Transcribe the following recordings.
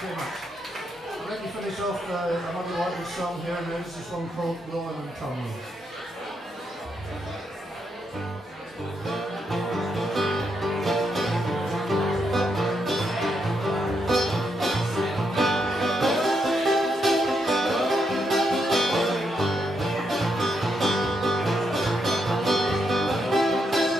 very much. Let me finish off uh, a Muddy Waters song here now. This is one called Blowing and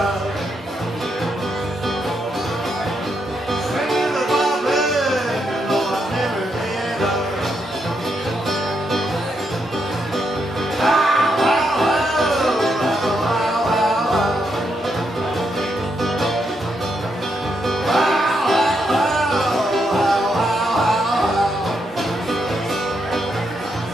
go.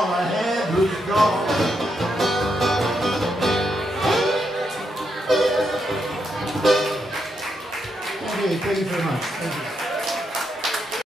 Tumbling. Thank you very much. Thank you.